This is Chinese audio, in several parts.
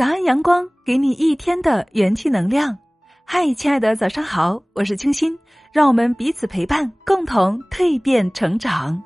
早安阳光，给你一天的元气能量。嗨，亲爱的，早上好，我是清新，让我们彼此陪伴，共同蜕变成长。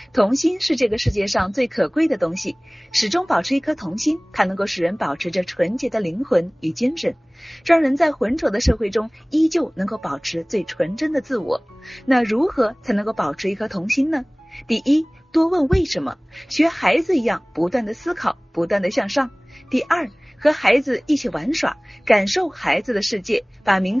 童心是这个世界上最可贵的东西，始终保持一颗童心，它能够使人保持着纯洁的灵魂与精神，让人在浑浊的社会中依旧能够保持最纯真的自我。那如何才能够保持一颗童心呢？第一，多问为什么，学孩子一样不断的思考，不断的向上。第二，和孩子一起玩耍，感受孩子的世界，把名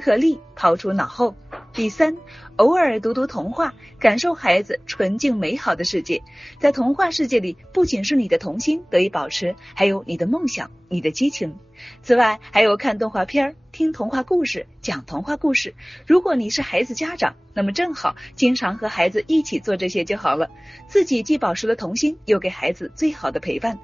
和利抛出脑后。第三，偶尔读读童话，感受孩子纯净美好的世界。在童话世界里，不仅是你的童心得以保持，还有你的梦想、你的激情。此外，还有看动画片儿、听童话故事、讲童话故事。如果你是孩子家长，那么正好经常和孩子一起做这些就好了。自己既保持了童心，又给孩子最好的陪伴，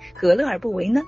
何乐而不为呢？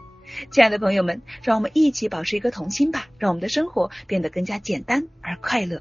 亲爱的朋友们，让我们一起保持一颗童心吧，让我们的生活变得更加简单而快乐。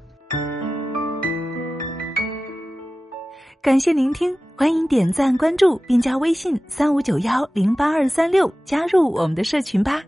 感谢聆听，欢迎点赞关注并加微信三五九幺零八二三六加入我们的社群吧。